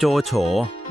โจโฉ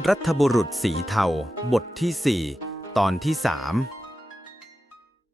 รัฐบุรุษสีเทา บทที่ 4 ตอนที่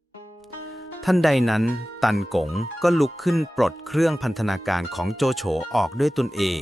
3ท่านใดนั้น ตันกงก็ลุกขึ้นปลดเครื่องพันธนาการของโจโฉออกด้วยตนเอง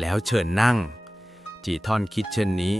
แล้วเชิญนั่ง จีท่อนคิดเช่นนี้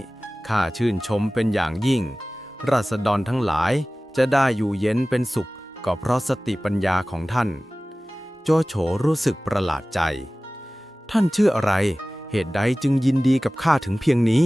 ข้าชื่นชมเป็นอย่างยิ่ง ราษฎรทั้งหลายจะได้อยู่เย็นเป็นสุข ก็เพราะสติปัญญาของท่าน โจโฉรู้สึกประหลาดใจ ท่านชื่ออะไร เหตุใดจึงยินดีกับข้าถึงเพียงนี้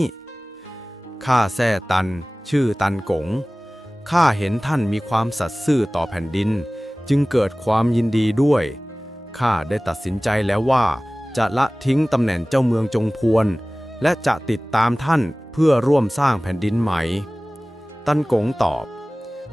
ข้าแซ่ตัน ชื่อตันกง ข้าเห็นท่านมีความสัตย์ซื่อต่อแผ่นดิน จึงเกิดความยินดีด้วย ข้าได้ตัดสินใจแล้วว่า จะละทิ้งตำแหน่งเจ้าเมืองจงพวน และจะติดตามท่านเพื่อร่วมสร้างแผ่นดินใหม่ ตันกงตอบ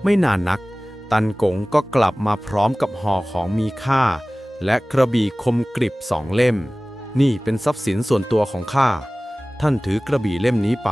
ไม่นานนัก ตันกงก็กลับมาพร้อมกับห่อของมีค่า และกระบี่คมกริบสองเล่ม นี่เป็นทรัพย์สินส่วนตัวของข้า ท่านถือกระบี่เล่มนี้ไป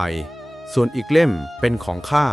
ส่วนอีกเล่มเป็นของข้า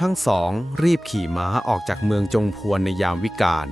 ทั้งสองรีบขี่ม้าออกจากเมืองจงพวนในยามวิกาล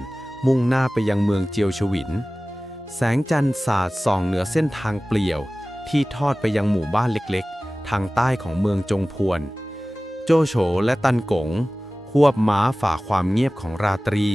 มุ่งหน้าไปยังเมืองเจียวชวิน แสงจันทร์สาดส่องเหนือเส้นทางเปลี่ยว ที่ทอดไปยังหมู่บ้านเล็กๆ ทางใต้ของเมืองจงพวน โจโฉและตันกงควบม้าฝ่าความเงียบของราตรี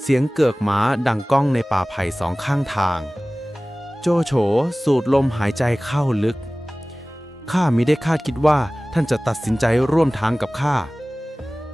เสียงเกือกม้าดังก้องในป่าไผ่สองข้างทาง โจโฉสูดลมหายใจเข้าลึก ข้ามิได้คาดคิดว่าท่านจะตัดสินใจร่วมทางกับข้า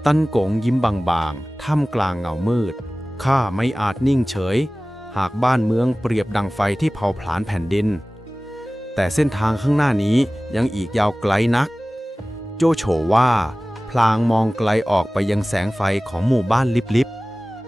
ตันกงยิ้มบางๆ ท่ามกลางเงามืด ข้าไม่อาจนิ่งเฉย หากบ้านเมืองเปรียบดังไฟที่เผาผลาญแผ่นดิน แต่เส้นทางข้างหน้านี้ยังอีกยาวไกลนัก โจโฉว่า พลางมองไกลออกไปยังแสงไฟของหมู่บ้านลิบ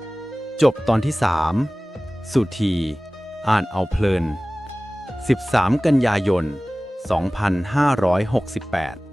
ๆ จบตอนที่3สุธีอ่านเอาเพลิน 13 กันยายน 2568